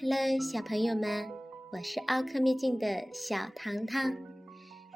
Hello，小朋友们，我是奥克秘境的小糖糖。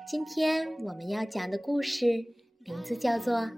今天我们要讲的故事名字叫做《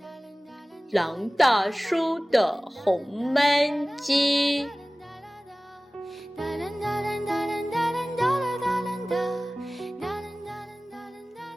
狼大叔的红焖鸡》。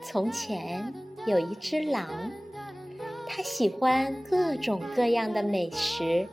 从前有一只狼，它喜欢各种各样的美食，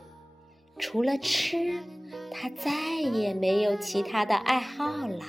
除了吃。他再也没有其他的爱好了。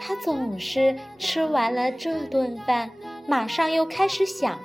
他总是吃完了这顿饭，马上又开始想，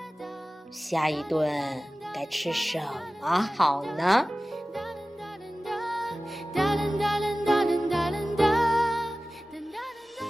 下一顿该吃什么好呢？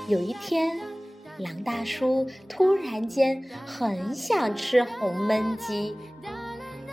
有一天，狼大叔突然间很想吃红焖鸡，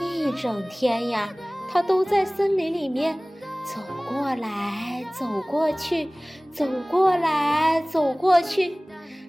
一整天呀，他都在森林里面。走过来，走过去，走过来，走过去。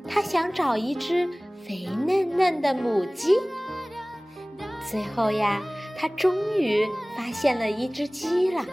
他想找一只肥嫩嫩的母鸡。最后呀，他终于发现了一只鸡了。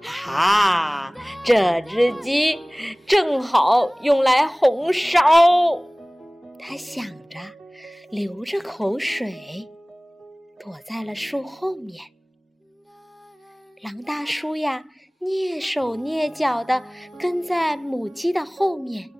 哈，这只鸡正好用来红烧。他想着，流着口水，躲在了树后面。狼大叔呀，蹑手蹑脚地跟在母鸡的后面，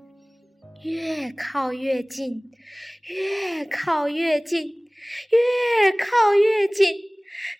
越靠越近，越靠越近，越靠越近。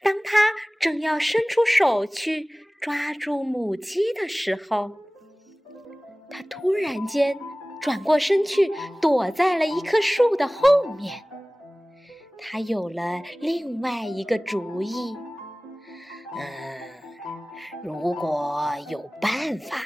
当他正要伸出手去抓住母鸡的时候，他突然间转过身去，躲在了一棵树的后面。他有了另外一个主意，嗯。如果有办法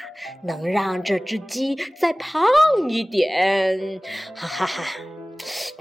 能让这只鸡再胖一点，哈哈哈，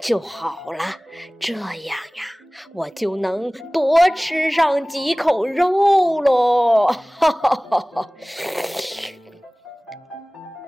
就好了。这样呀，我就能多吃上几口肉喽！哈哈哈哈。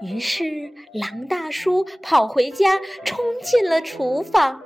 于是，狼大叔跑回家，冲进了厨房，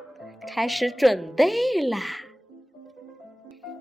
开始准备啦。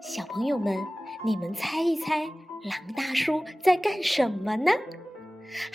小朋友们，你们猜一猜？狼大叔在干什么呢？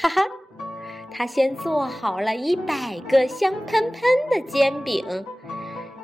哈哈，他先做好了一百个香喷喷的煎饼，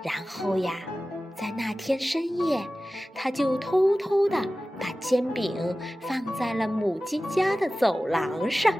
然后呀，在那天深夜，他就偷偷的把煎饼放在了母鸡家的走廊上。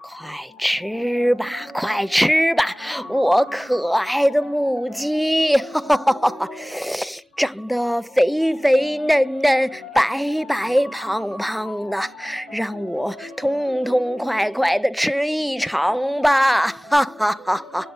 快吃吧，快吃吧，我可爱的母鸡！哈哈哈哈哈。长得肥肥嫩嫩、白白胖胖的，让我痛痛快快的吃一场吧！哈哈哈哈！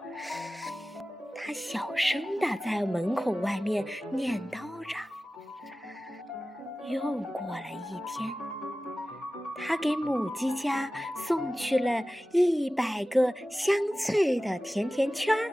他小声的在门口外面念叨着。又过了一天，他给母鸡家送去了一百个香脆的甜甜圈儿。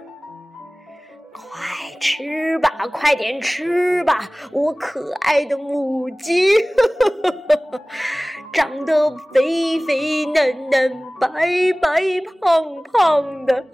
快吃吧，快点吃吧，我可爱的母鸡，长得肥肥嫩嫩、白白胖胖的，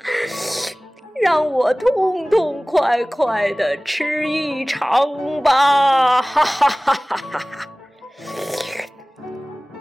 让我痛痛快快的吃一场吧！哈哈哈哈哈哈！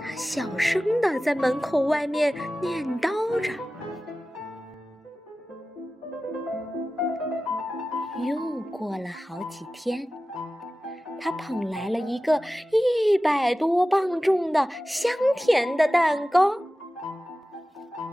他小声的在门口外面念叨着。又过了好几天，他捧来了一个一百多磅重的香甜的蛋糕。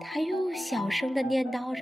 他又小声的念叨着：“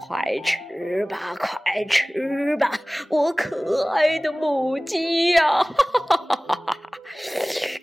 快吃吧，快吃吧，我可爱的母鸡呀！”哈哈哈哈哈哈。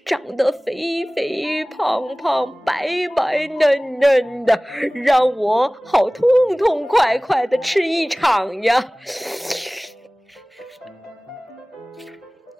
长得肥肥胖胖、白白嫩嫩的，让我好痛痛快快的吃一场呀！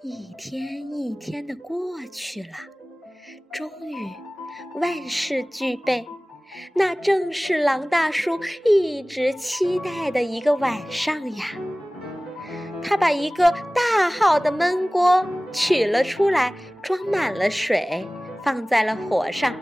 一天一天的过去了，终于万事俱备，那正是狼大叔一直期待的一个晚上呀！他把一个大号的焖锅取了出来，装满了水，放在了火上，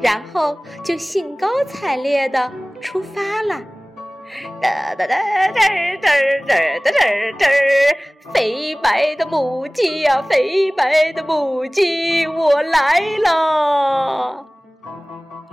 然后就兴高采烈地出发了。哒哒哒哒哒哒哒哒哒！肥白的母鸡呀，肥白的母鸡，我来了。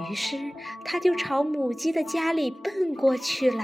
于是，他就朝母鸡的家里奔过去了。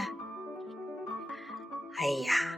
哎呀，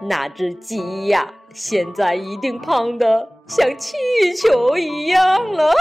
那只鸡呀，现在一定胖的像气球一样了！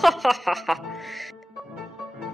哈哈哈哈哈哈！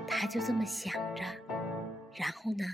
他就这么想着，然后呢，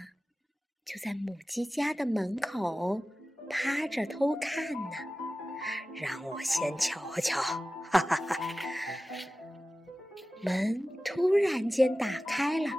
就在母鸡家的门口趴着偷看呢。让我先瞧瞧，哈哈哈！门突然间打开了，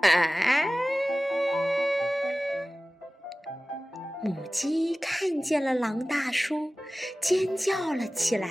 啊！母鸡看见了狼大叔，尖叫了起来。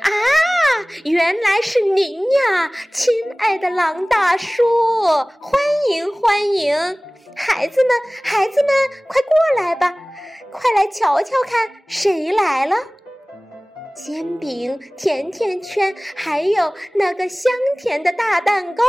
啊！原来是您呀，亲爱的狼大叔，欢迎欢迎！孩子们，孩子们，快过来吧，快来瞧瞧看，谁来了？煎饼、甜甜圈，还有那个香甜的大蛋糕，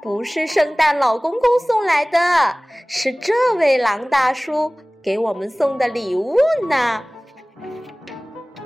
不是圣诞老公公送来的，是这位狼大叔给我们送的礼物呢。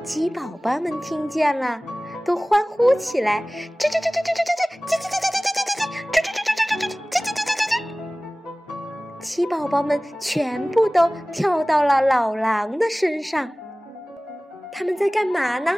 鸡宝宝们听见了，都欢呼起来：“吱吱吱吱吱吱吱吱，叽叽叽叽叽叽叽叽，吱吱吱吱吱吱吱，叽叽叽叽叽叽。”鸡宝宝们全部都跳到了老狼的身上。他们在干嘛呢？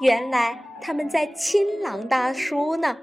原来他们在亲狼大叔呢。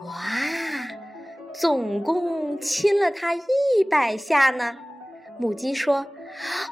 哇，总共亲了他一百下呢。母鸡说：“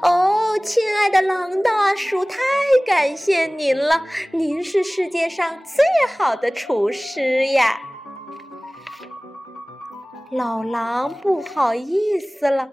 哦，亲爱的狼大叔，太感谢您了！您是世界上最好的厨师呀！”老狼不好意思了，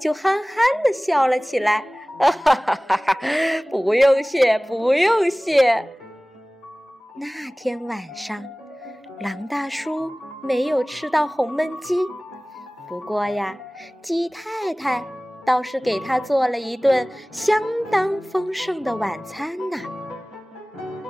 就憨憨的笑了起来：“哈哈哈哈不用谢，不用谢。”那天晚上，狼大叔没有吃到红焖鸡，不过呀，鸡太太。倒是给他做了一顿相当丰盛的晚餐呢。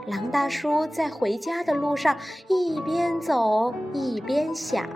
狼大叔在回家的路上一边走一边想：“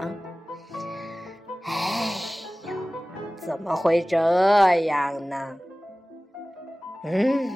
哎呦，怎么会这样呢？嗯，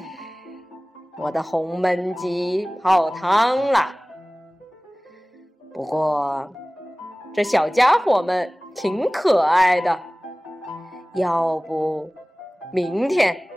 我的红焖鸡泡汤了。不过，这小家伙们挺可爱的。”要不，明天，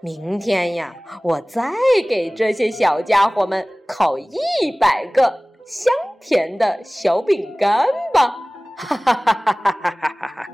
明天呀，我再给这些小家伙们烤一百个香甜的小饼干吧！哈哈哈哈哈哈哈哈！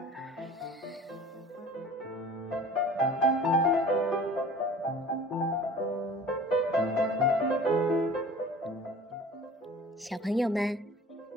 小朋友们，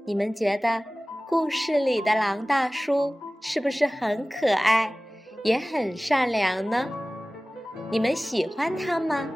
你们觉得故事里的狼大叔是不是很可爱？也很善良呢，你们喜欢他吗？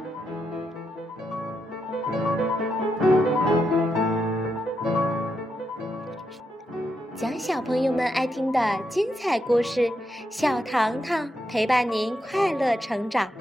讲小朋友们爱听的精彩故事，小糖糖陪伴您快乐成长。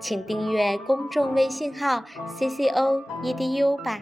请订阅公众微信号 “c c o e d u” 吧，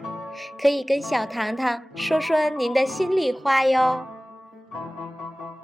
可以跟小糖糖说说您的心里话哟。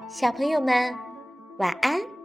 小朋友们，晚安。